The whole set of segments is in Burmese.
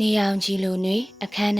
နေအောင်ကြီးလိုနှွေအခန်း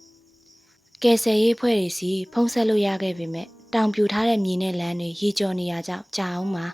23ကယ်ဆယ်ရေးဖွဲ့တွေစီဖုံးဆက်လို့ရခဲ့ပေမဲ့တောင်ပြူထားတဲ့မြေနဲ့လမ်းတွေရေကျော်နေရကြောင်းကြာအောင်မှာ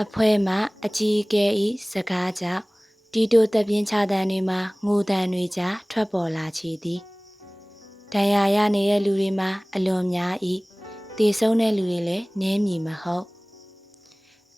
အဖွဲမှာအကြီးအကဲဤစကားကြောင့်တီတိုတပြင်းချတန်တွေမှာငိုတန်တွေကြားထွက်ပေါ်လာချီသည်ဒဏ်ရာရနေတဲ့လူတွေမှာအလွန်များဤတည်ဆုံးတဲ့လူတွေလည်းနည်းမြည်မဟုတ်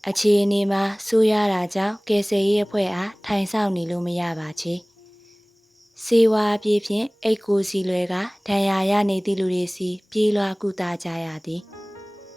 အခြေအနေမှာဆိုးရတာကြောင့်ကယ်ဆယ်ရေးအဖွဲ့အားထိုင်ဆောင်နေလို့မရပါချေ။စေဝါအပြည့်ဖြင့်အိတ်ကိုစီလွယ်ကဒဏ်ရာရနေသည့်လူတွေစီပြေးလွှာကုသကြရသည်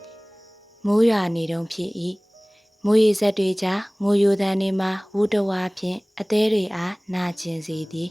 ။မိုးရွာနေတုံးဖြစ်၏။မိုးရေစက်တွေကြားငိုယိုတန်းတွေမှာဝူတဝါဖြင့်အသေးတွေအားနာကျင်စေသည်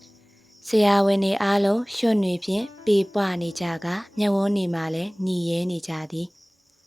။ဆရာဝန်တွေအားလုံးရွှွန့်တွေဖြင့်ပေပွနေကြကမျက်ဝန်းနေမှလည်းหนีရဲနေကြသည်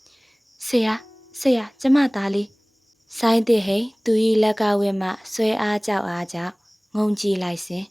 ။ဆရာ ဆရာကျမသားလေးဆိုင်းတဲ့ဟိန်သူ၏လက်ကဝဲမှဆွဲအားကြောက်အားကြောင့်ငုံကြည့်လိုက်စဉ်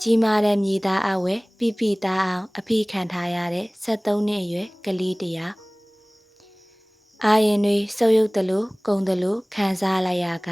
ကြီးမားတဲ့မြေသားအဝဲပြပြသားအောင်အဖိခံထားရတဲ့73နှစ်အရွယ်ကလေးတယောက်အာရင်တွေစုပ်ယုပ်သလိုကုံသလိုခံစားလိုက်ရက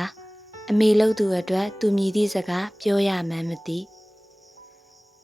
အမေလို့သူအတွက်သူမြည်သည့်စကားပြောရမှန်းမသိ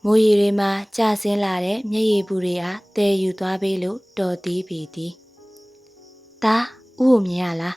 မိုးရီတွေမှာကျဆင်းလာတဲ့မျက်ရည်ပူတွေအားတည်ယူသွားပေးလို့တော်သေးပြီသည်။ဒါ ဥကိုမြင်ရလား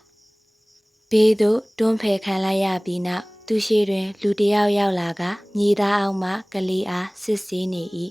ဘေးသို့တွန်းဖယ်ခံလိုက်ရပြီးနောက်သူရှိတွင် လူတစ်ယောက်ရောက်လာကမြေသားအောင်မှကလေးအားစစ်ဆေးနေ၏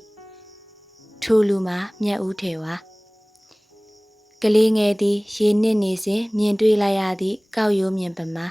ထိုလူမှာမျက်ဦးထဲဝါကလေးငယ်သည်ရေနစ်နေစဉ်မြင်တွေ့လိုက်ရသည့်ကောက်ရိုးမြင်ပမာ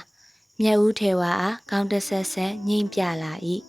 မျက်ဦးထဲဝါအားကောင်းတဆက်ဆက်ညှိမ့်ပြလာ၏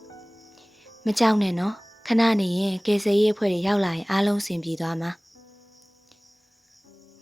မကြောက်နဲ့နော်ခဏနေရင်ကေစရေးအဖွဲ့တွေရောက်လာရင်အားလုံးစင်ပြေသွားမှာ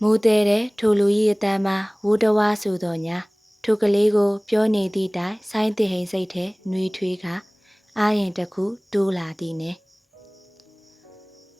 မိုးတဲတဲ့ထိုလူကြီးအတန်းမှာဝူတဝါဆိုတော်ညာထိုကလေးကို ပြောနေသည့်တိုင်ဆိုင်းတဲ့ဟိန်စိတ်ထဲနှွေးထွေးကအာရင်တစ်ခုတိုးလာသည်နဲ့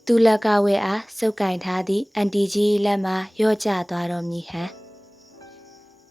သူလက်ကဝဲအားစုပ်ကင်ထားသည့်အန်တီကြီးလက်မှာရော့ကျသွားတော်မူဟန်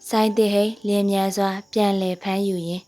ဆိုင်းတဲ့ဟိန်လင်းမြန်စွာ ပြန်လည်ဖမ်းယူရင်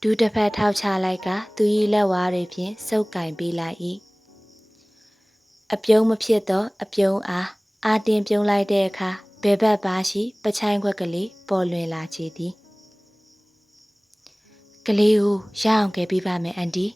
ဒူးတစ်ဖက်ထောက်ချလိုက်ကသူ၏လက်ဝါးတွေဖြင့်စုပ်ကင်ပေးလိုက်၏အပြုံးမဖြစ်သောအပြုံးအား အာတင်ပြုံးလိုက်တဲ့အခါဘယ်ဘက်ပါရှိ ပချိုင်းခွက်ကလေးပေါ်လွင်လာချေသည်ကလေးကိုရအောင်ကယ်ပေးပါမယ်အန်တီ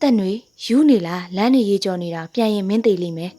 တက်နွေယူနေလားလမ်းနေရေကြော်နေတာပြန်ရင်မင်းသေးလိမ့်မယ်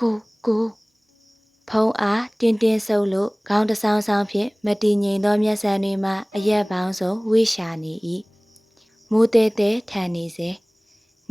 ကိုကိုဖုံးအားတင်းတင်းဆုပ်လို့ခေါင်းတဆောင်းဆောင်းဖြင့်မတည်ငြိမ်သောမျက်စံတွေမှအရက်ပေါင်းစုံဝိရှာနေ၏မိုးတဲတဲထန်နေစေ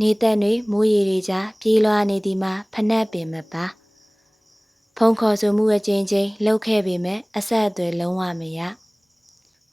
နေသက်တွေမိုးရီတွေကြားပြေးလွှားနေသည်မှာဖနှက်ပင်မပါဖုံခေါ်ဆိုမှုအချင်းချင်းလှုပ်ခဲ့ပေမဲ့အဆက်အသွယ်လုံးဝမရ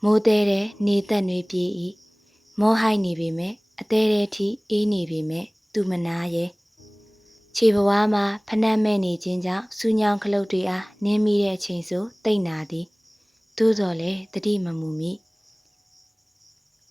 မိုးတဲတဲ့နေသက်တွေပြေး၏မောဟိုက်နေပေမဲ့အသေးသေးထိအေးနေပေမဲ့သူမနာရဲ့ခြေဘဝမှာဖနှက်မဲ့နေခြင်းကြောင့်စူးညောင်းခလုတ်တွေအားနင်းမိတဲ့အချိန်ဆိုတိတ်နာသည်သို့တော်လည်းတတိမမူမိ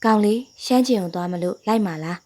ကောင်းလေးရှမ်းကျင်ုံသွားမလို့လိုက်ပါလား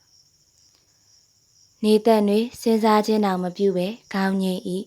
နေသက်တွေစဉ်းစားခြင်းတောင်မပြုပဲခေါင်းငိမ့်ဤ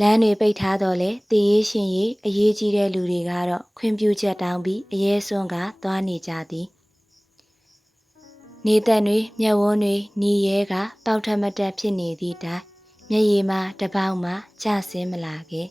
လမ်းတွေပိတ်ထားတော့လေတည်ရေးရှင်ရေးအရေးကြီးတဲ့လူတွေကတော့ခွင့်ပြုချက်တောင်းပြီးအရေးစွန်းကသွားနေကြသည်နေသက်တွေမျက်ဝန်းတွေညီရဲကတောက်ထမတက်ဖြစ်နေသည့်တိုင်မျက်ရည်မှာတပေါက်မှကျဆင်းမလာခဲ့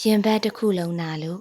ရင်ဘတ်တစ်ခုလုံးနာလို့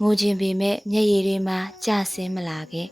ငိုခြင်းပေမဲ့မျက်ရည်တွေမှာကျဆင်းမလာခဲ့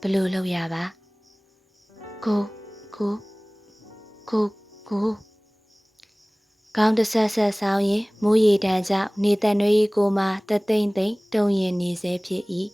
ဘလို့လုပ်ရပါကိုကို ကိုကိုကောင်းတဆက်ဆက်ဆောင်ရင်မိုးရီတန်းကြောင့်နေတန်ရွေးကိုမှတသိမ့်သိမ့်တုံရင်နေစေဖြစ်၏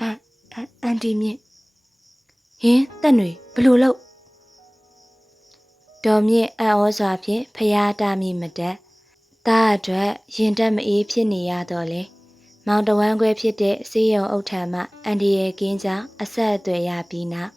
အအန်တီမြင့်ဟင်းတက်ຫນွေဘလို့လို့တော်မြင့်အံ့ဩစွာဖြင့်ဖျားတာမိမတက်တားအတွက်ရင်တက်မအေးဖြစ်နေရတော့လေမောင်တဝမ်းခွဲဖြစ်တဲ့စေးရုံအုတ်ထံမှအန်ဒီရဲ့ကင်းကြောင့်အဆက်အသွယ်ရပြီးနောက်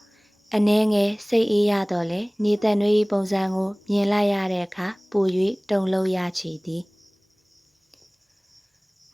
အနှဲငယ်စိတ်အေးရတော့လေနေတန်နှွေးပုံစံကို မြင်လိုက်ရတဲ့အခါပို၍တုန်လှုပ်ရချီသည်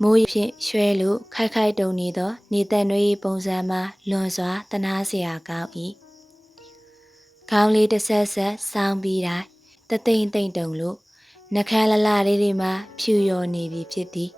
မိုးဖြင့်ရွှဲလို့ခိုက်ခိုက်တုန်နေသော နေတန်နှွေးပုံစံမှာလွန်စွာတနာစရာကောင်း၏ခေါင်းလေးတစ်ဆက်ဆက်ဆောင်းပြီးတိုင်းတသိမ့်သိမ့်တုန်လို့နှခမ်းလလလေးတွေမှာဖြူရော်နေပြီဖြစ်သည်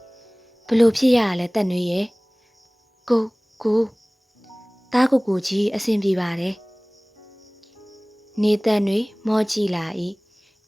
ဘလို့ဖြစ်ရလဲတက်နှွေးရဲ့ကိုကိုတားကိုကိုကြီးအဆင်ပြေပါတယ် နေသက်တွေမောကြည့်လာ၏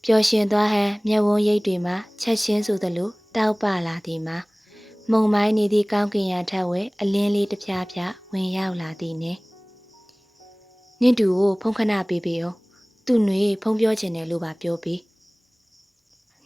ပျော်ရွှင်သွားဟန်မျက်ဝန်းရိပ်တွေမှာချက်ချင်းဆိုသလိုတောက်ပလာသည်မှာမုံမိုင်းနေသည့်ကောင်းကင်ရထက်ဝဲအလင်းလေးတစ်ဖြားဖြားဝင်ရောက်လာသည်နည်းနင့်တူကိုဖုံးခဏပေးပေးအောင်သူ့နှွေဖုံးပြောချင်တယ်လို့ပါပြောပြီး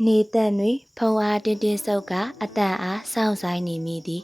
နေတန်တွင်ဖုံအားတင်းတင်းဆုပ်ကအတန်အားစောင့်ဆိုင်နေမိသည်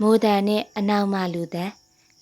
မိုးတန်နှင့်အနောက်မှလူတန်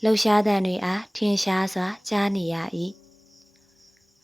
လှုပ်ရှားတန်တွေအားထင်ရှားစွာကြားနေရ၏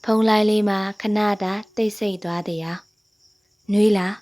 ဖုံလိုက်လေးမှာခဏတာတိတ်ဆိတ်သွားသည်ဟာနွေးလား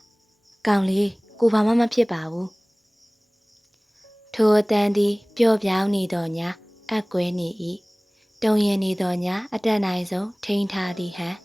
ကောင်လေးကိုဘာမှမဖြစ်ပါဘူးထိုအတန်သည်ပျော့ပြောင်းနေတော်ညာအကွဲနေ၏တုံရင်နေတော်ညာအတက်နိုင်ဆုံးထိန်းထားသည်ဟန်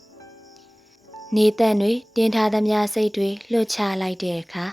နေတက်တွေတင်းထားသမျှစိတ်တွေလွတ်ချလိုက်တဲ့အခါ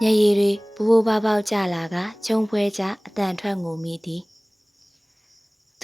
မျက်ရည်တွေဘူဘူပေါပေါကျလာကခြုံဖွဲကြအတန်ထွက်ငိုမိသည်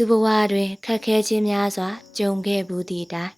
သူဘဝတွင်ခက်ခဲခြင်းများစွာကြုံခဲ့ဘူးသည့်အတိုင်း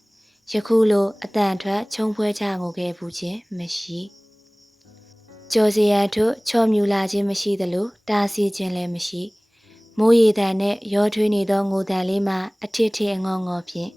ယခုလိုအတန်ထွက်ခြုံဖွဲချငိုခဲ့ဘူးခြင်းမရှိကြော်စရန်တို့ချော်မြူလာခြင်းမရှိသလိုတားဆီးခြင်းလည်းမရှိ မိုးရေတန်နဲ့ရောထွေးနေသောငိုတန်လေးမှအထစ်ထစ်အငေါငေါဖြင့်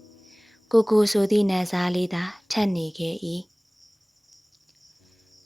ကိုကိုဆိုသည့်နန်းစားလေးသာထက်နေခဲ့၏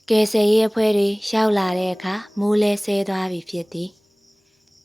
ကယ်ဆယ်ရေးအဖွဲ့တွေရောက်လာတဲ့အခါမိုးလဲဆဲသွားပြီဖြစ်သည်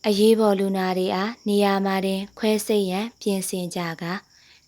အရေးပေါ်လူနာတွေအားနေရာမှာတင် ခွဲစိတ်ရန်ပြင်ဆင်ကြက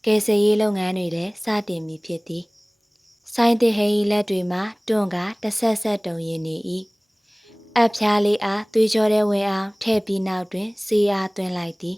ကယ်ဆယ်ရေးလုပ်ငန်းတွေလည်းစတင်ပြီဖြစ်သည်ဆိုင်တဲ့ဟဲဤလက်တွေမှာတွန့်ကတဆက်ဆက်တုံရင်နေ၏အဖျားလေးအားသွေးကြောတဲ့ဝင်အောင်ထည့်ပြီးနောက်တွင်စီအားသွင်းလိုက်သည်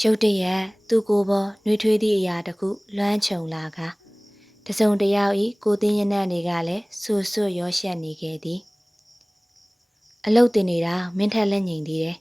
ရုတ်တရက်သူ့ကိုယ်ပေါ်နှွေးထွေးသည့်အရာတစ်ခုလွမ်းခြုံလာကတစုံတယောက်ဤကိုသိင်းရနံ့တွေကလည်းဆူဆွတ်ရောရှက်နေခဲ့သည် အလုတ်တင်နေတာမင်းထက်လက်ငိန်သေးတယ်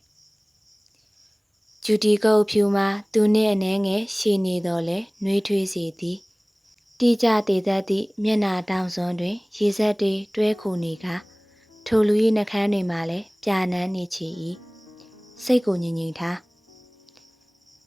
ဂျူတီကုတ်ဖြူမှာသူနှင့်အနှဲငယ်ရှည်နေတော့လဲနှွေးထွေးစီသည်တိကျတည်သက်သည့်မျက်နာတောင်စွန်းတွင် ရေစက်တွေတွဲခုနေကထိုလူ၏နှကန်းတွေမှာလည်းပြာနန်းနေချီ၏စိတ်ကိုငြိမ်ငြိမ်ထား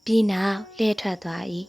ပြီးနောက်လှည့်ထွက်သွား၏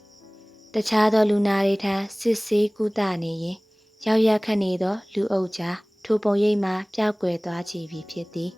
တခြားသောလူနာတွေထံစစ်ဆေးကုသနေရင် ရောက်ရခတ်နေသော လူအုပ်ကြား ထိုပုံရိပ်မှပျောက်ကွယ်သွားချီပြီဖြစ်သည်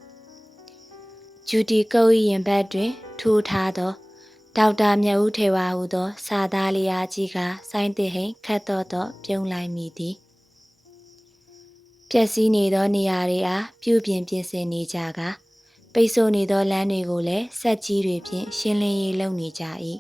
ဂျူတီကုတ်၏ရင်ဘတ်တွင်ထိုးထားသောဒေါက်တာမြတ်ဦးထေဝါဟူသော စာသားလေးအားကြီးကစိုင်းတဲ့ဟိန်ခတ်တော့တော့ပြုံးလိုက်မိသည်ပျက်စီးနေသောနေရာတွေအားပြုပြင်ပြင်ဆင်နေကြကပိတ်ဆို့နေသောလမ်းတွေကိုလည်းဆက်ကြီးတွေဖြင့်ရှင်းလင်းရေးလုပ်နေကြ၏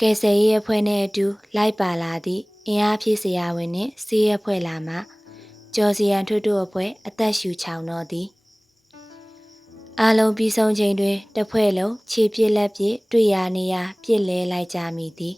ကယ်ဆယ်ရေးအဖွဲ့နှင့်အတူလိုက်ပါလာသည့်အင်အားဖြည့်စရာဝင်နှင့်စီးရဲဖွဲ့လာမှ ကျော်စီယန်ထွတ်တို့အဖွဲ့အသက်ရှူချောင်တော့သည်အားလုံးပြီးဆုံးချိန်တွင်တစ်ဖွဲ့လုံးခြေပြစ်လက်ပြစ်တွေ့ရနေရပြစ်လဲလိုက်ကြမိသည်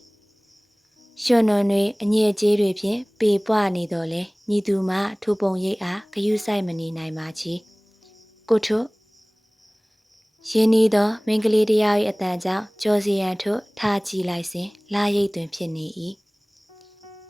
ရွှွန်နွန်တွေအညစ်အကြေးတွေဖြင့်ပေပွားနေတော့လဲညီသူမှထိုပုံရိပ်အားဂယုဆိုင်မနေနိုင်ပါချေကိုထုရင်းနီးသောမိန်းကလေးတယောက်၏အတန်ကြောင့်ကြော်စီရန်ထုထားကြည့်လိုက်စဉ်လာရိတ်တွင်ဖြစ်နေ၏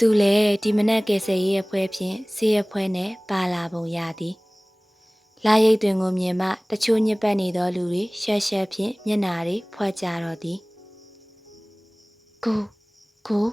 သူလည်းဒီမနက်ကယ်ဆယ်ရေးအဖွဲ့ဖြင့်ဆေးအဖွဲ့နှင့်ပါလာပုံရသည်လာရိတ်တွင်ကိုမြင်မှတချို့ညစ်ပတ်နေသောလူတွေရှက်ရှက်ဖြင့်မျက်နာတွေဖွဲ့ကြတော့သည်ကိုကို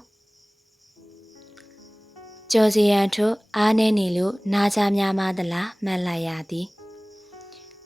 ကျော်စီရန်ထုအားနေနေလို့နာကြများမသလားမှတ်လိုက်ရသည်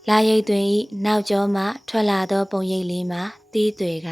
လာရိတ်တွင်ဤနောက်ကျောမှထွက်လာသောပုံရိပ်လေးမှာတီးတွေက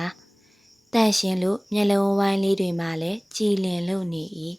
တန့်ရှင်လို့မျက်လုံးဝိုင်းလေးတွေမှလည်းကြည်လင်လို့နေ၏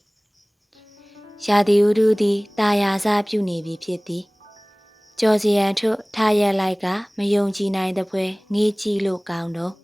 ရာသီဥတုသည်တာယာစားပြုနေပြီဖြစ်သည်ကျော်စီရန်ထုထားရက်လိုက်ကမယုံကြည်နိုင်တဲ့ဖွဲငေးကြည့်လို့ကောင်းတော့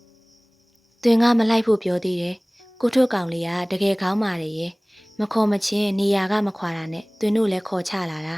တွင်ကမလိုက်ဖို့ပြောသေးတယ်ကိုထုတ်ကောင်လေးကတကယ်ကောင်းပါတယ်ရဲ့မခေါ်မချင်းနေရာကမခွာတာနဲ့တွင်တို့လည်းခေါ်ချလာတာ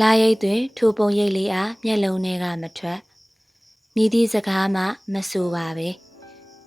လာရိတ်တွင်ထိုပုံရိပ်လေးအားမျက်လုံးထဲကမထွက် နီးသည့်စကားမှမဆိုပါပဲ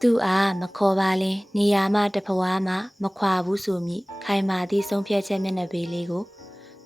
သူ့အားမခေါ်ပါလင်နေရာမှတဖွားမှမခွာဘူးဆိုမိခိုင်မာသည့်ဆုံးဖြတ်ချက်မျက်နှာပေးလေးကို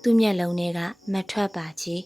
သူ့မျက်လုံးထဲကမထွက်ပါချေ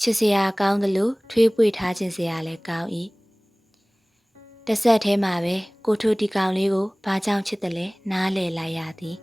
ချစ်စရာကောင်းသလိုထွေးပွေထားခြင်းစရာလည်းကောင်း၏တဆက်ထဲမှာပဲကိုထိုဒီကောင်လေးကိုဘာကြောင့်ချစ်တယ်လဲနားလည်လိုက်ရသည်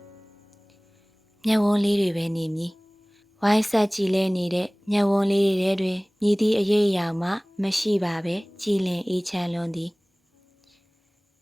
မျက်ဝန်းလေးတွေပဲနေမည် ဝိုင်းဆက်ကြည်လဲနေတဲ့မျက်ဝန်းလေးတွေတွင်မြည်သည့်အရေးအယောင်မှမရှိပါပဲကြည်လင်အေးချမ်းလွန်းသည်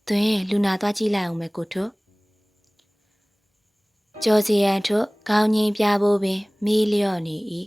သွင်းလူနာသွားကြည့်လိုက်အောင်မယ်ကိုထို့ကျော်စီရန်ထို့ခေါင်းငိမ့်ပြဖို့ပင်မေးလျော့နေ၏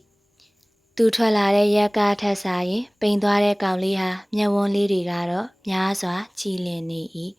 သူထွက်လာတဲ့ရက်ကားထက်စားရင်ပိန်သွားတဲ့ကောင်လေးဟာမျက်ဝန်းလေးတွေကတော့များစွာကြည်လင်နေ၏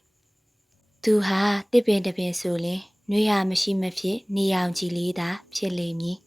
သူဟာတစ်ပင်တစ်ပင်ဆိုလင်နှွေးရမရှိမဖြစ်နေအောင်ကြည်လေးသာဖြစ်လိမ့်မည်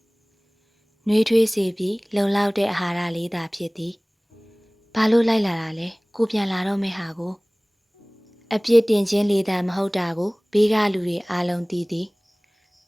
နှွေးထွေးစေပြီးလုံလောက်တဲ့အာဟာရလေးသာဖြစ်သည်ဘာလို့လိုက်လာတာလဲကိုပြန်လာတော့မယ့်ဟာကိုအပြစ်တင်ခြင်းလေသာမဟုတ်တာကိုဘေးကလူတွေအားလုံးသိသည်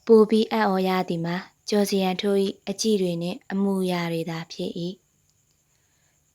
ပိုပြီးအံ့ဩရသည်မှာကျော်စီယန်ထိုး၏အကြည့်တွေနှင့်အမူအရာတွေသာဖြစ်၏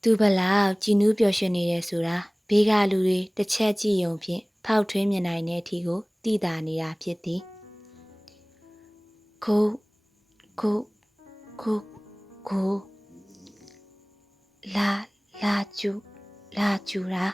သူဘလောက်ကြည်နူးပျော်ရွှင်နေတယ်ဆိုတာဘေးကလူတွေတစ်ချက်ကြည့်ယုံဖြင့်ဖောက်ထွင်းမြင်နိုင်တဲ့အထိကိုသိတာနေတာဖြစ်သည်ကိုကို ကိုကိုလာလာကျူလာကျူရာ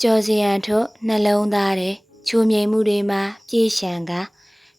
ကျော်စီယန်ထို့နှလုံးသားတဲ့ချိုမြိန်မှုတွေမှာပြေရှံက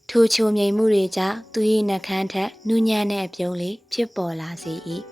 ထိုချိုမြိန်မှုတွေကြောင့်သူ၏နှကန်းထက်နူးညံ့တဲ့အပြုံးလေးဖြစ်ပေါ်လာစေ၏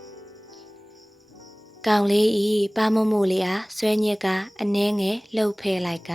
ကောင်လေးဤပါမမှုလေးအားဆွဲညစ်ကအနှဲငယ်လှုပ်ဖဲလိုက်က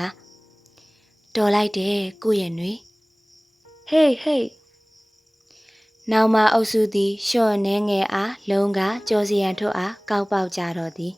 တော်လိုက်တယ်ကိုရဲ့နှွေဟေးဟေး နောက်မှအုပ်စုသည်ရှော့နှဲငယ်အားလုံးကကြောစီရန်ထုတ်အားကောက်ပေါက်ကြတော့သည်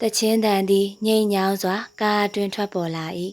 တချင်းတန်သည်ငိမ့်ညောင်းစွာကားအတွင်ထွက်ပေါ်လာ၏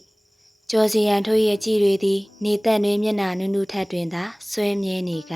ကြောစီရန်ထုတ်ရဲ့ကြည်တွေသည်နေသက်နှွေးမျက်နှာနုနုထက်တွင်သာဆွဲမြဲနေက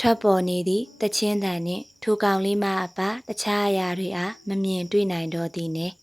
ထွက်ပေါ်နေသည့်တချင်းတန်နှင့်ထိုကောင်လေးမှအပတခြားအရာတွေအားမမြင်တွေ့နိုင်တော့သည်နှင့်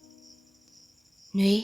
နှွေ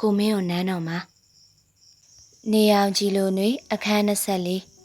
ကိုမင်းကိုနန်းတော်မှာနေအောင်ကြည်လိုနှွေအခန်း24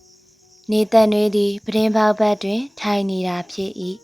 နေသက်နှွေသည်ပရင်ပေါက်ဘက်တွင် ထိုင်နေတာဖြစ်၏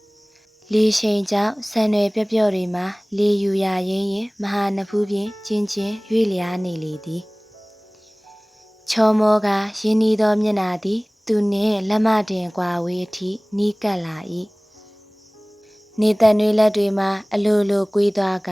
လေရှိန်ကြောင့်ဆန်ရွယ်ပြော့ပြော့တွေမှာ လေယူရရင်းရင်မဟာနဖူးပြင်ကျင်းချင်းရွေ့လျားနေလေသည်ချောမောကရင်းနှီးသောမျက်နာသည် သူနှင့်လက်မတင်ကွာဝေးအထိနီးကပ်လာ၏နေသက်နှွေလက်တွေမှာအလိုလိုကွေးသွားက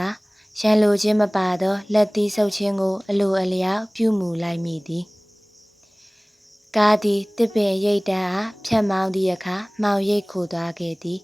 ရန်လိုခြင်းမပါသောလက်သီးဆုပ်ခြင်းကို အလိုအလျောက်ပြုမူလိုက်မိသည် ကားသည်တစ်ပင်ရိတ်တန်းအားဖြတ်မောင်းသည့်အခါမှောင်ရိပ်ခိုသွားခဲ့သည်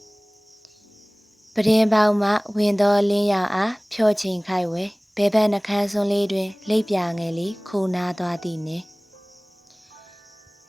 ပရင်ပေါင်းမှဝင်သောလင်းရောင်အားဖြောချိန်ခိုက်ဝဲဘဲဘက်နှခမ်းစွန်းလေးတွင်လိပ်ပြငယ်လေးခိုနားသွားသည်နှင့်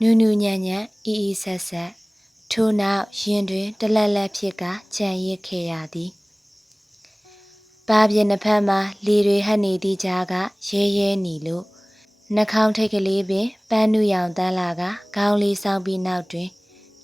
နူးနူးညံ့ညံ့အီအီဆက်ဆက်ထို့နောက်ရင်တွင်တလက်လက်ဖြစ်ကကြံရစ်ခဲ့ရသည်ပါပြင်းတစ်ဖက်မှာလေတွေဟပ်နေသည့်ကြားကရဲရဲနီလို့ နှာခေါင်းထိတ်ကလေးပင်ပန်းနုရောင်တန်းလာကခေါင်းလေးဆောင်ပြီးနောက်တွင်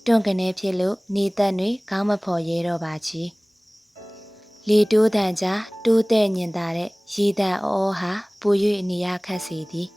တွန့်ကနေဖြစ်လို့နေသက်တွေခေါင်းမဖော်ရဲတော့ပါချီလေတိုးတန်ကြားတိုးတဲ့ညင်တာတဲ့ရေတန်အောဟာပူ၍နေရခတ်စီသည်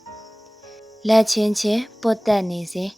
လက်ချင်းချင်းပုတ်တက်နေစဉ်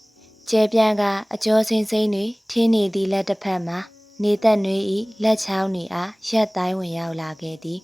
ကျဲပြန့်ကအကျော်စင်းစိမ့်တွေထင်းနေသည့်လက်တစ်ဖက်မှာနေသက်နွေဤလက်ချောင်းနေအားရက်တိုင်းဝင်ရောက်လာခဲ့သည်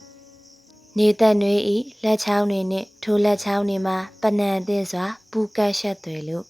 နေသက်နွေဤလက်ချောင်းတွေနှင့်ထိုလက်ချောင်းတွေမှာပနံအသင့်စွာပူကတ်ရှက်သွေလို့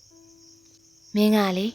မင်းကလေ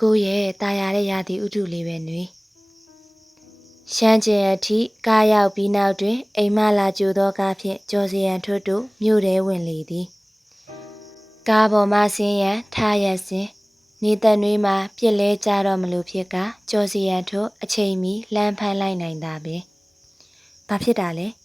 ကိုရဲ့ตาရတဲ့ရာသီဥတုလေးပဲနွေရှမ်းကျင်အထိကားရောက်ပြီးနောက်တွင် အိမ်မလာကြိုသောကားဖြင့်ကြော်စီရန်ထွတ်တို့မြို့ထဲဝင်လေသည်ကားပေါ်မှဆင်းရန်ထားရစဉ်နေတန်တွေမှာပြစ်လဲကြတော့မလို့ဖြစ်ကကြော်စီရန်ထို့အချိန်မီလှမ်းဖမ်းလိုက်နိုင်တာပဲ။ဘာဖြစ်တာလဲ။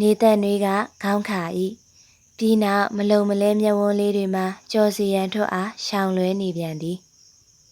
နေတန်တွေကခေါင်းခါဤပြီးနောက်မလုံမလဲမျက်ဝန်းလေးတွေမှာကြော်စီရန်ထို့အားရှောင်လွဲနေပြန်သည်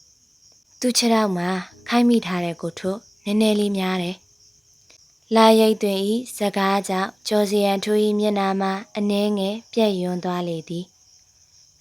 ။သူ့ခြေထောက်မှာခိုင်းမိထားတဲ့ကိုထို့နည်းနည်းလေးများတယ်။လာရိတ်တွင်ဤစကားကြောင့်ကြော်စီရန်ထိုးဤမျက်နာမှာအနှဲငယ်ပြက်ယွန်းသွားလေသည်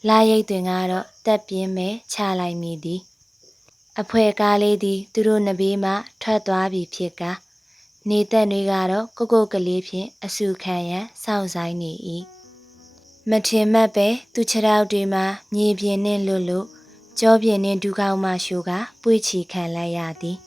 လာရိတ်တွင်ကတော့တက်ပြင်းမဲ့ချလိုက်မိသည်အဖွဲကားလေးသည် သူတို့နဘေးမှထွက်သွားပြီဖြစ်က နေသက်တွေကတော့ကိုကိုကလေးဖြင့်အဆူခံရန်စောင့်ဆိုင်နေ၏မထင်မှတ်ပဲသူခြေထောက်တွေမှာမြေပြင်နှင့်လွတ်လို့ကြောပြင်နှင့်ဒူကောင်းမှရှိုးကပွေ့ချီခံလိုက်ရသည်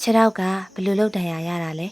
ခြေထောက်ကဘလို့လောက်တန်ရရတာလဲ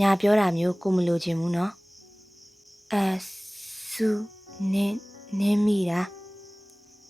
ညာပြောတာမျိုးကိုမလိုချင်ဘူးနော်အဆူနင်းနင်းမိတာ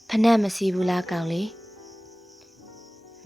ဖနက်မစီဘူးလားကောင်လေး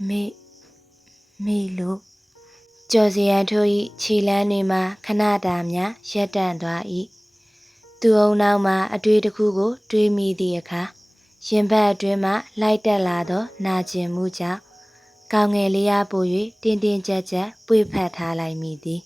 မေမေလို့ ကျော်စရန်ထိုးဤခြေလန်းတွေမှာခဏတာများရက်တန့်သွား၏သူအုံနောက်မှာအတွေ့တစ်ခုကို တွေးမိသည့်အခါရင်ဘတ်အတွင်းမှလိုက်တက်လာသောနာကျင်မှုကြောင့်ကောင်းငယ်လေးရပို၍တင်းတင်းကြပ်ကြပ်ပွေဖက်ထားလိုက်မိသည်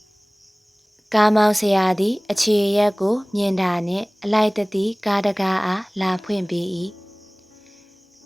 ကားမောင်းဆရာသည် အခြေရက်ကိုမြင်တာနှင့်အလိုက်တသည်ကားတကားအားလာဖွင့်ပေး၏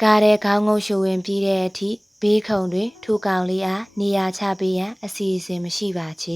ကားတဲ့ခေါင်းငုံရှူဝင်ပြီးတဲ့အထိ ဘေးခုံတွင်ထူကောင်လေးအားနေရာချပေးရန်အစီအစဉ်မရှိပါချေ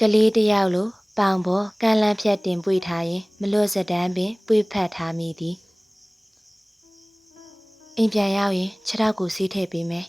ကလေးတယောက်လိုပေါင်ပေါ်ကန့်လန့်ဖြတ်တင်ပွေထားရင်မလွတ်စတမ်းပင်ပွေဖက်ထားမိသည်အိမ်ပြန်ရောက်ရင်ခြေထောက်ကိုစီးထည့်ပေးမယ်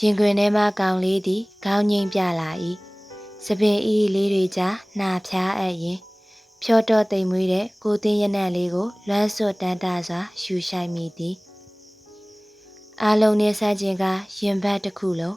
ရင်ခွင်ထဲမှာကောင်လေးသည်ခေါင်းငိမ့်ပြလာ၏စပင်ဤလေးတွေကြားနှာဖြားအပ်ရင်ဖြောတော့တိမ်မွေးတဲ့ကိုသိန်းရနံ့လေးကိုလွမ်းစွတ်တန်းတာစွာရှူရှိုက်မိသည် အာလုံးနဲ့ဆက်ခြင်းကရင်ဘတ်တစ်ခုလုံး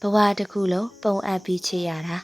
ဘဝတစ်ခုလုံးပုံအပ်ပြီးချေရတာ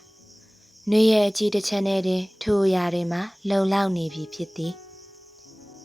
နှွေရဲ့အကြည့်တစ်ချက်နဲ့တင်ထိုအရာတွေမှာလုံလောက်နေပြီဖြစ်သည်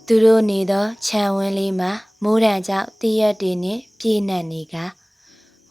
သူတို့နေသောခြံဝင်းလေးမှာမိုးတံကြောင့်တည့်ရက်တွေနှင့်ပြည့်နှက်နေက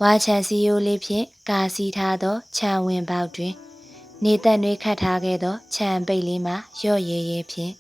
ဝါချန်စီယိုလေးဖြင့်ကာစီထားသောခြံဝင်းပေါက်တွင် နေသက်နှွေးခတ်ထားခဲ့သောခြံပိတ်လေးမှာရော့ရဲရဲဖြင့်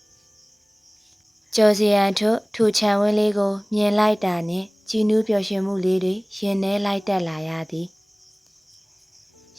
ကျော်စီယန်တို့ထိုခြံဝင်းလေးကိုမြင်လိုက်တာနှင့် ကြည်နူးပျော်ရွှင်မှုလေးတွေရင်ထဲလိုက်တက်လာရသည်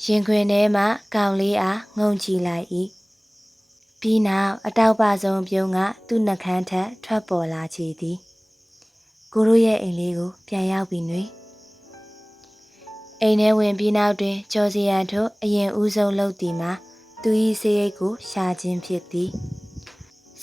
ရင်ခွင်ထဲမှကောင်လေးအားငုံကြည့်လိုက်၏ပြီးနောက်အတောက်ပဆုံးပြုံးကသူ့နှကန်းထက်ထွက်ပေါ်လာချေသည်ကိုရိုးရဲ့အိမ်လေးကိုပြန်ရောက်ပြီနှွေအိမ်ထဲဝင်ပြီးနောက်တွင်ကျော်စီယန်တို့အရင်ဦးဆုံးလှုပ်သည်မှာသူ၏စေရိတ်ကိုရှာခြင်းဖြစ်သည်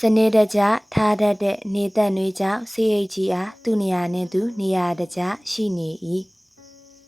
စနေတကြထားတတ်တဲ့နေသက်နှွေးကြောင့်စေရိတ်ကြီးအားသူ့နေရာနှင့်သူနေရာတကြရှိနေ၏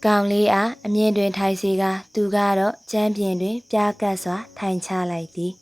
ကောင်လေးအားအမြင့်တွင်ထိုင်စေကသူကတော့ကျမ်းပြင်တွင် ပြားကပ်စွာ ထိုင်ချလိုက်သည်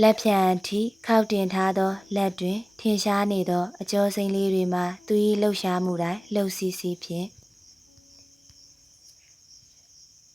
လက်ဖြံအထိခောက်တင်ထားသောလက်တွင် ထင်ရှားနေသော အကျော်စိမ့်လေးတွေမှာသူ၏လှုပ်ရှားမှုတိုင်းလှုပ်စီးစီးဖြင့်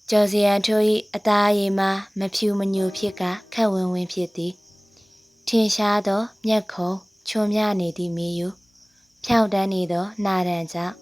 ကျော်စီယန်ထို၏အသားရည်မှာမဖြူမညူဖြစ်ကခက်ဝင်းဝင်းဖြစ်သည် ထင်ရှားသော မျက်ခုံချွန်မြနေသည့်မေယူဖြောင့်တန်းနေသောနှာတံကြောင့်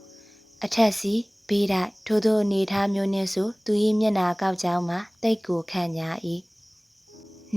အထက်စီဘေးတိုက်ထို့သောအနေထားမျိုးနှင့်ဆိုသူ၏မျက်နာကောက်ကြောင်းမှာတိတ်ကိုခန့်ညာ၏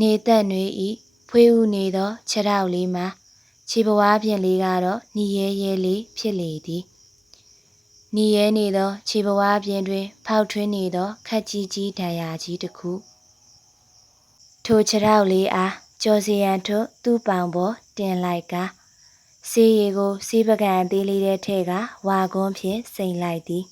နေသက်နွေဤဖွေးဦးနေသော ခြေထောက်လေးမှာခြေပွားပြင်လေးကတော့ညီရဲရဲလေးဖြစ်လေသည်ညီရဲနေသောခြေပွားပြင်တွင် ဖောက်ထွင်းနေသောခက်ကြီးကြီးဒဏ်ရာကြီးတစ်ခုထိုခြေထောက်လေးအား ကျော်စီရန်ထွသူ့ပောင်ပေါ်တင်လိုက်ကစေးရီကိုစီးပကံသေးလေးတဲ့ထဲကဝါကွန်းဖြင့်စိန်လိုက်သည်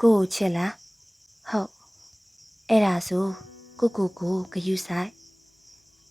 ကိုကိုချစ်လားဟုတ်အဲ့ဒါဆိုကိုကိုကိုဂယုဆိုင်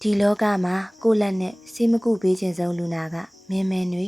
ဒီလောကမှာကိုလက်နဲ့စီးမကုပေးခြင်းဆုံးလူနာကမင်းမဲနွေ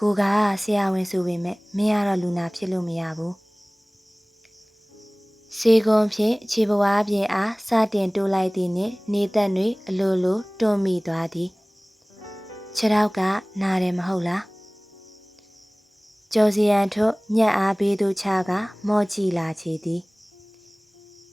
ကိုကဆရာဝန်ဆိုပေမဲ့မင်းကတော့လူနာဖြစ်လို့မရဘူး စေကွန်ဖြင့်ခြေပွားပြင်အားစတင်တိုးလိုက်သည်နှင့်နေသက်တွင်အလိုလိုတွန်းမိသွားသည်ခြေထောက်ကနာတယ်မဟုတ်လားကျော်စီယန်ထွတ်ညက်အားပေးသူချကမော့ကြည့်လာချေသည်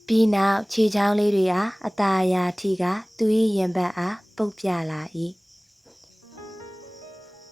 ပြီးနောက်ခြေချောင်းလေးတွေအားအตาရာထိကသူ၏ရင်ဘတ်အားပုတ်ပြလာ၏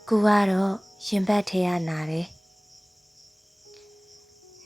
ကိုကတော့ရင်ဘတ်ထဲရနာတယ်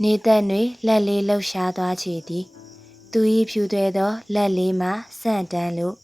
နေသက်တွင်လက်လေးလှုပ်ရှားသွားချေသည် သူ၏ဖြူသွဲသောလက်လေးမှဆန့်တန်းလို့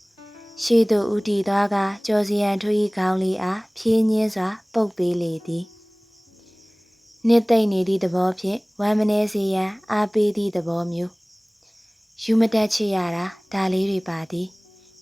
ရှေ့သို့ဦးတည်သွားကကြော်စီယန်ထွေးခေါင်းလေးအားဖြင်းညင်းစွာ ပုတ်ပေးလေသည်နှစ်သိမ့်နေသည့်သဘောဖြင့်ဝမ်းမနေစီရန်အားပေးသည့်သဘောမျိုးယူမတက်ချစ်ရတာဒါလေးတွေပါသည်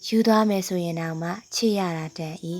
ယူသွားမယ်ဆိုရင်တော့မှချစ်ရတာတန်၏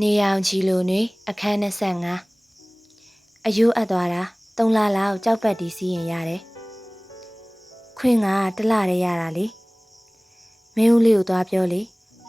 နေအောင်ချီလိုနေအခန်း25အယိုးအပ်သွားတာ သုံးလလောက်ကြောက်ပတ်တီးစီးရင်ရတယ်ခွင့်ကတလရဲရတာလေမင်းဦးလေးကိုသွားပြောလေ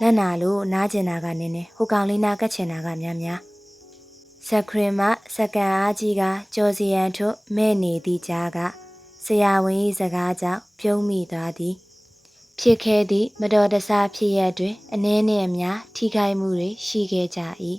လက်နာလို့နားကျင်တာကနင်းနေဟိုကောင်လေးနာကတ်ချင်တာကများများစခရင်မစကန်အားကြီးကကြော်စီရန်ထွမဲ့နေသည့်ကြားကဆရာဝန်၏စကားကြောင့်ပြုံးမိသွားသည်ဖြစ်ခဲ့သည့်မတော်တဆဖြစ်ရတွင်အနည်းနှင့်အများထိခိုက်မှုတွေရှိခဲ့ကြ၏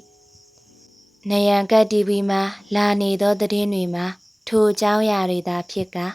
နယံကတ်တီဗီမှာလာနေသောသတင်းတွေမှာ ထိုအကြောင်းအရာတွေသာဖြစ်ကာ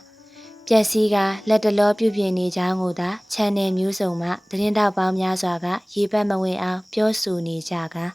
ပျက်စီးကလက်တလောပြုပြင်နေကြောင်းကိုသာ channel မျိုးစုံမှသတင်းတောက်ပေါင်းများစွာက ရေပတ်မဝင်အောင်ပြောဆိုနေကြကာ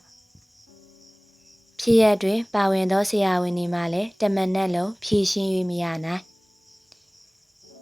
ဖြစ်ရတွင်ပါဝင်သောဆရာဝန်တွေမှလည်းတမန်နဲ့လုံးဖြည့်ရှင်း၍မရနိုင်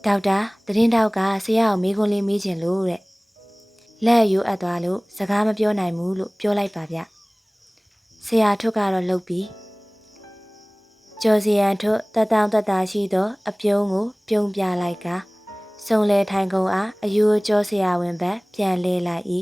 ဒေါက်တာသတင်းတောက်ကဆရာကိုမေးခွန်းလေးမေးချင်လို့တဲ့လက်ရိုးအပ်သွားလို့စကားမပြောနိုင်ဘူးလို့ပြောလိုက်ပါဗျဆရာထုတ်ကတော့လှုပ်ပြီး ကျော်စီယန်ထွတ်တတောင်တတာရှိသော အပြုံးကို ပြုံးပြလိုက်ကစုံလဲထိုင်ကုန်အားအယူကျော်ဆရာဝန်ဘက်ပြန်လဲလိုက်၏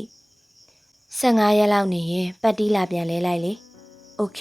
15ရက်လောက်နေရင်ပတ်တီးလာပြန်လဲလိုက်လေโอเค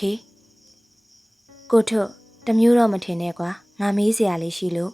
ကိုထွတ်တမျိုးတော့မထင်နဲ့ကွာငါမေးစရာလေးရှိလို့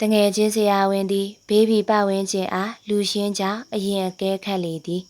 တငယ်ချင်းဆရာဝန်သည်ဘေးဘီပဝင်းချင်းအားလူရှင်းကြောင့်အရင်အကဲခတ်လေသည်ဆ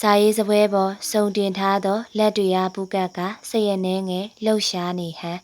စာရေးစပွဲပေါ်စုံတင်ထားသောလက်တွေအားပူကတ်ကစိတ်ရနှဲငယ်လှုပ်ရှားနေဟန်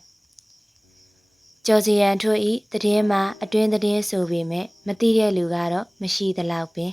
ကျော်စီရန်ထွတ်ဤတည်င်းမှာအတွင်းတည်င်းဆိုပေမဲ့မသိတဲ့လူကတော့မရှိသလောက်ပင်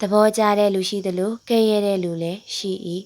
သဘောကျတဲ့လူရှိသလိုကဲ့ရဲ့တဲ့လူလည်းရှိ၏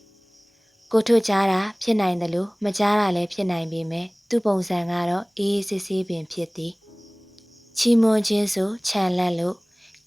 ကိုထွတ်ကြားတာဖြစ်နိုင်တယ်လို့မကြားတာလည်းဖြစ်နိုင်ပေမဲ့သူ့ပုံစံကတော့အေးအေးဆေးဆေးပင်ဖြစ်သည်ချီမွန်ခြင်းဆိုခြံလက်လို့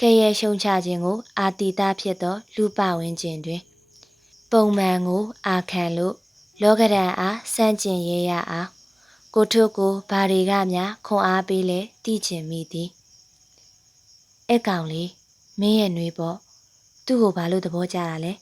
ကဲ့ရဲ့ရှုံချခြင်းကို အာတီတာဖြစ်သော လူပဝင်းခြင်းတွင် ပုံမှန်ကို အာခံလို့လောကဒဏ်အားစန့်ကျင်ရရအားကိုထုကိုဘာတွေကများခွန်အားပေးလဲသိချင်မိသည်အဲ့ကောင်လေးမင်းရဲ့နှွေးပေါ့သူ့ကိုဘာလို့သဘောကျတာလဲ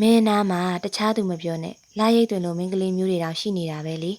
မင်းနာမှာတခြားသူမပြောနဲ့လာရိတ်တွင်လိုမင်းကလေးမျိုးတွေတောင်ရှိနေတာပဲလေ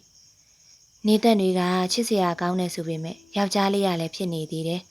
နေသက်တွေကချစ်စရာကောင်းနေဆိုပေမဲ့ယောက်ျားလေးရလည်းဖြစ်နေသေးတယ်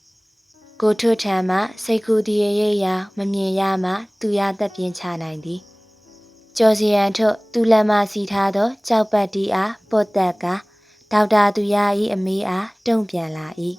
ကိုထွတ်ထံမှစိတ်ကူတည်ရရမမြင်ရမှသူရသက်ပြင်းချနိုင်သည်ကျော်စီရန်ထုတ်သူလမစီထားသောကြောက်ပတ်တီအားပုတ်တက်ကဒေါက်တာသူရ၏အမေအားတုံ့ပြန်လာ၏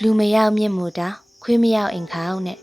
လူမရောက်မြင့်မူတာခွေးမရောက်အိမ်ခေါင်းနဲ့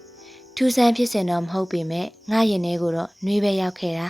ထူးဆန်းဖြစ်စင်တော့မဟုတ်ပေမဲ့ငါရင်ထဲကိုတော့နှွေးပဲရောက်ခဲ့တာ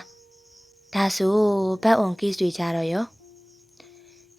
ဒါဆိုဘတ်အွန်ကိစ်တွေကြတော့ရော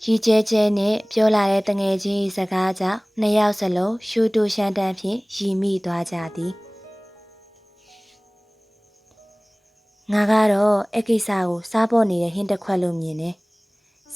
ရီကျဲကျဲနဲ့ပြောလာတဲ့တငယ်ချင်းစကားကြောင့်နှစ်ယောက်စလုံးရှူတူရှန်တန်ဖြင့်ရီမိသွားကြသည်ငါကတော့အကိစ္စကိုစားပေါ်နေတဲ့ဟင်းတစ်ခွက်လို့မြင်တယ်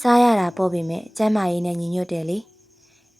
စားရတာပေါ့ပေမဲ့ကျမ်းမာရေးနဲ့ညီညွတ်တယ်လေ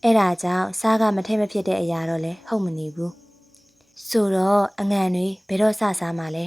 အဲ့ဒါကြောင့်စားကမထက်မဖြစ်တဲ့အရာတော့လဲဟုတ်မနေဘူးဆိုတော့အငံတွေဘယ်တော့စစားမှလဲ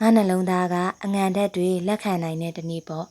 ငါနှလုံးသားကအငံဓာတ်တွေလက်ခံနိုင်တဲ့တနည်းပေါ့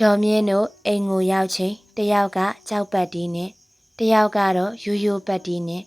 ဒေါ်မြင့်တို့အိမ်ကိုရောက်ချိန်တယောက်ကကြောက်ပတ်တီးနဲ့တယောက်ကတော့ရိုးရိုးပတ်တီးနဲ့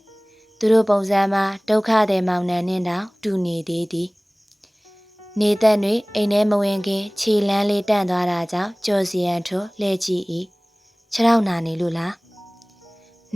သူတို့ပုံစံမှာဒုက္ခတဲ့မောင်နှံနဲ့တောင်တူနေသေးသည်နေသက်တွေအိမ်ထဲမဝင်ခင်ခြေလန်းလေးတန့်သွားတာကြောင့်ကြော်စီရန်ထိုးလှဲကြည့်၏ခြေထောက်နာနေလို့လား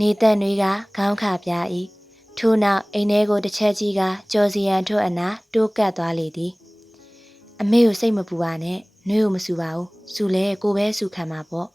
နေသက်တွေကခေါင်းခါပြ၏ထို့နောက်အိမ်ထဲကိုတစ်ချက်ကြီးကကြော်စီရန်ထိုးအနာတိုးကပ်သွားလေသည်အမေကိုစိတ်မပူပါနဲ့ နှွေးကိုမစူပါဘူးစူလဲကိုပဲစူခံမှာပေါ့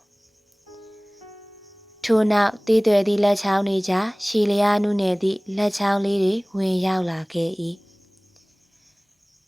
ထို့နောက်တည်သွဲသည့်လက်ချောင်းတွေကြားရှီလျားနုနယ်သည့်လက်ချောင်းလေးတွေဝင်ရောက်လာခဲ့၏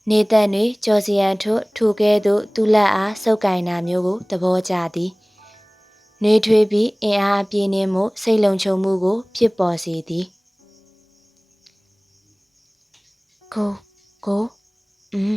နေတန်တွေကြော်စီယန်ထုထူကဲသို့သူ့လက်အားစုပ်ကင်တာမျိုးကိုသဘောကျသည်နှွေးထွေးပြီးအင်အားအပြည့်နှင့်မှုစိတ်လုံခြုံမှုကို ဖြစ်ပေါ်စေသည်ကိုကိုอืม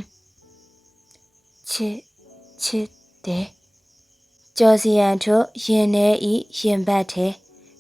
ချစ် ချစ်တယ်ကျော်စီယန်တို့ရင်ထဲဤရင်ဘတ်ထဲ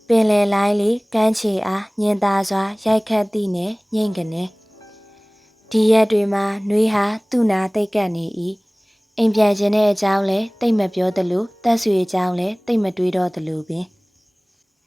ပင်လေလိုင်းလေးကမ်းခြေအားညင်သာစွာရိုက်ခတ်သည့်နဲ့ညိမ့်ကနေဒီရက်တွေမှာနှွေးဟာသူ့နာတိတ်ကပ်နေ၏အိမ်ပြန်ခြင်းတဲ့အကြောင်းလဲတိတ်မပြောသလိုတက်ဆွေအကြောင်းလဲတိတ်မတွေးတော့သလိုပင်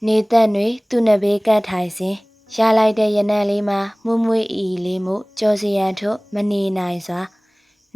နေသက်တွေသူ့နဘေးကတ်ထိုင်စဉ်ရလိုက်တဲ့ရနံလေးမှာမှုမွေးဤလေးမှုကြော်စီရန်ထုတ်မနေနိုင်စွာ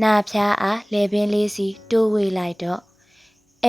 နာဖျားအားလေပင်လေးစီတိုးဝေးလိုက်တော့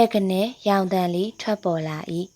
ဧကနေရောင်တန်လေးထွက်ပေါ်လာ၏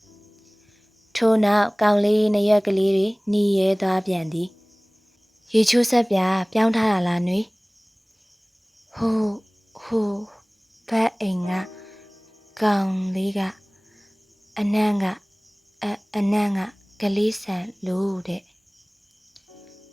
ထို့နောက်ကောင်လေးနရက်ကလေးတွေหนีရဲသွားပြန်သည်ရေချိုးဆက်ပြပြောင်းထားတာလားနှွေဟိုဟိုဘတ်အိမ်ကကောင်လေးကအနံ့ကအအနံ့ကကလေးဆန်လို့တဲ့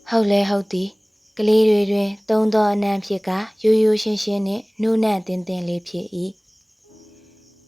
ဟုတ်လဲဟုတ်သည် ကလေးတွေတွင်သုံးသောအနံ့ဖြစ်ကရိုးရိုးရှင်းရှင်းနှင့်နှုတ်နံ့တင်းတင်းလေးဖြစ်၏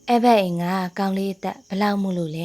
အဲ့ဘက်အိမ်ကကောင်းလေးအသက်ဘလောက်မှုလို့လဲ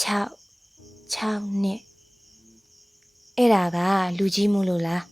6 6နှစ်အဲ့ဒါကလူကြီးမှုလို့လား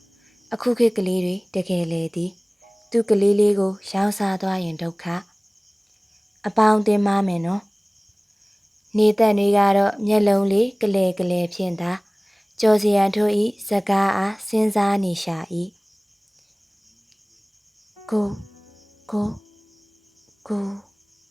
အခုခေတ်ကလေးတွေတကယ်လေသည်သူကလေးလေးကို ရောင်းစားသွားရင်ဒုက္ခအပေါင်းတင်မမယ်နော်နေသက်တွေကတော့မျက်လုံးလေးကလေကလေဖြင့်သာ ကျော်စီရန်တို့ဤစကားအားစဉ်းစားနေရှာ၏ကိုကိုကို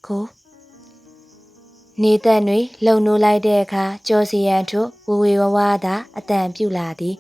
ကိုနေသက်တွေလုံနိုးလိုက်တဲ့အခါကျော်စီရန်တို့ဝဝေဝဝသာအတန်ပြုလာသည်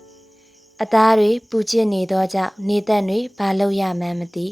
အသားတွေပူကျစ်နေသောကြောင့်နေသက်တွေဘာလို့ရမှန်းမသိ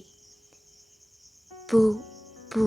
ပူပူ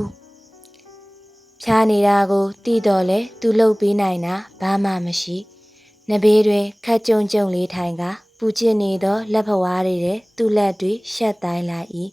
ဖြားနေတာကိုတီးတော်လဲသူလှုပ်ပေးနိုင်တာဘာမှမရှိ နဘေးတွင်ခတ်ကြုံကြုံလေးထိုင်ကပူကျစ်နေသောလက်ဖဝါးတွေတဲ့သူ့လက်တွေရှက်တိုင်းလိုက်၏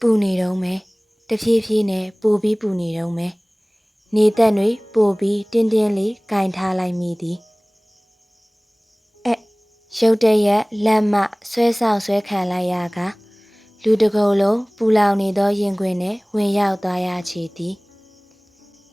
ပူနေတော့မယ်တဖြည်းဖြည်းနဲ့ပူပြီးပူနေတော့မယ်နေသက်တွေပိုပြီးတင်းတင်းလေးကင်ထားလိုက်မိသည်ရုတ်တရက်လက်မဆွဲဆောင်ဆွဲခံလိုက်ရကလူတစ်ကိုယ်လုံးပူလောင်နေသောရင်ခွင်နဲ့ဝင်ရောက်သွားရချေသည်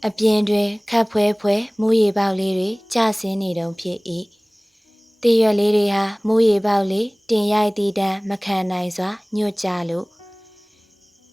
အပြင်တွင်ခတ်ဖွဲဖွဲ မိုးရေပေါက်လေးတွေကျဆင်းနေတုံဖြစ်၏တည့်ရွက်လေးတွေဟာမိုးရေပေါက်လေးတင်ရိုက်တည်တမ်းမခံနိုင်စွာညွတ်ကြလို့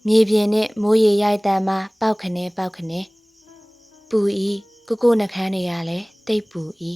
မြေပြင်နှင့်မိုးရေရိုက်တမ်းမှပေါက်ခနဲပေါက်ခနဲပူဤကိုကိုနှခမ်းတွေကလည်းတိတ်ပူဤ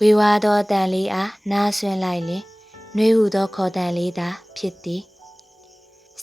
ဝေဝါသောအတန်လေးအားနားဆွင့်လိုက်လင်နှွေးဟုသောခေါ်တန်လေးသာဖြစ်သည်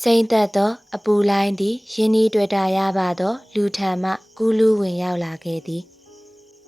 စိမ့်သက်သော အပူလိုင်းသည်ရင်းနှီးတွေ့တာရပါသော လူထံမှကူးလူးဝင်ရောက်လာခဲ့သည်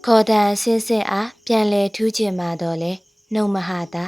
ခေါ်တန်အစင်းစင်းအားပြန်လဲထူးချင်မှတော့လေနှုတ်မဟာတာ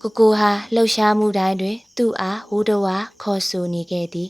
ကိုကိုဟာလှုပ်ရှားမှုတိုင်းတွင် သူ့အားဝူတဝါခေါ်ဆိုနေခဲ့သည်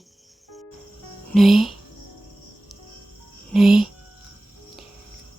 နှွေးနှွေး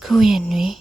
ခုရဲ့နှွေး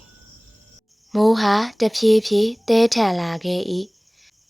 မိုးဟာတဖြည်းဖြည်းတဲထန်လာခဲ့၏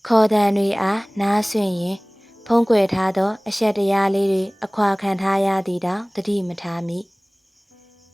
ခေါ်တန်တွေအားနားဆွင့်ရင် ဖုံးကွယ်ထားသောအဆက်တရားလေးတွေအခွာခံထားရသည်တောင်တတိမထားမိ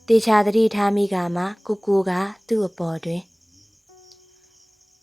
တေချာတတိထားမိကမှကူကူကသူ့အပေါ်တွင်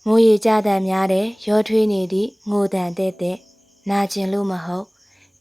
ငိုရီကြတန်များတဲ့ရောထွေးနေသည့်ငိုတန်တဲ့တဲ့နာကျင်လို့မဟုတ်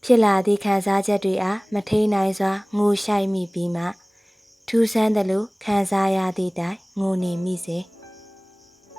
ဖြစ်လာသည့်ခံစားချက်တွေအားမထိန်နိုင်စွာငိုရှိုက်မိပြီးမှထူးဆန်းတယ်လို့ခံစားရသည့်တိုင်ငိုနေမိစေ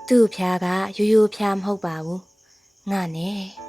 သူ့ဖျားကရိုးရိုးဖျားမဟုတ်ပါဘူးငါနဲ့